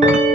thank you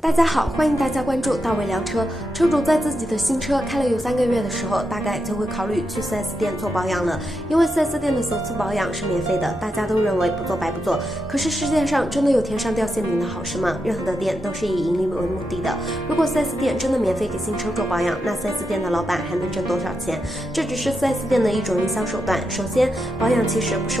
大家好，欢迎大家关注大卫聊车。车主在自己的新车开了有三个月的时候，大概就会考虑去 4S 店做保养了，因为 4S 店的首次保养是免费的，大家都认为不做白不做。可是世界上真的有天上掉馅饼的好事吗？任何的店都是以盈利为目的的。如果 4S 店真的免费给新车做保养，那 4S 店的老板还能挣多少钱？这只是 4S 店的一种营销手段。首先，保养其实不是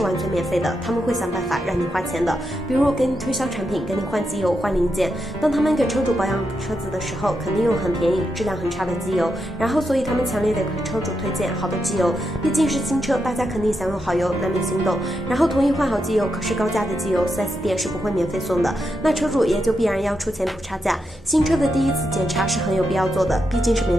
完全免费的，他们会想办法让你花钱的，比如给你推销产品，给你换机油、换零件。当他们给车主保养车子的时候，肯定用很便宜、质量很差的机油，然后所以他们强烈的给车主推荐好的机油，毕竟是新车，大家肯定想用好油，难免心动，然后同意换好机油，可是高价的机油，4S 店是不会免费送的，那车主也就必然要出钱补差价。新车的第一次检查是很有必要做的，毕竟是免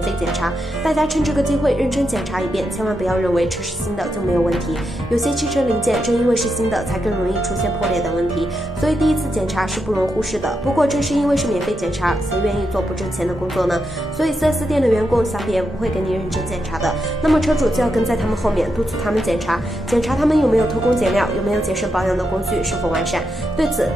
费检查，大家趁这个机会认真检查一遍，千万不要认为车是新的就没有问题，有些汽车零件正因为是新的，才更容易出现破裂等问题，所以第一次检查是不容忽视的。不过正是因为是免费检查。谁愿意做不挣钱的工作呢？所以 4S 店的员工想必也不会给你认真检查的。那么车主就要跟在他们后面督促他们检查，检查他们有没有偷工减料，有没有节省保养的工具是否完善。对此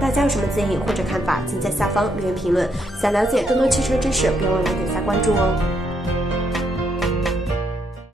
大家有什么建议或者看法，请在下方留言评论。想了解更多汽车知识，别忘了点下关注哦。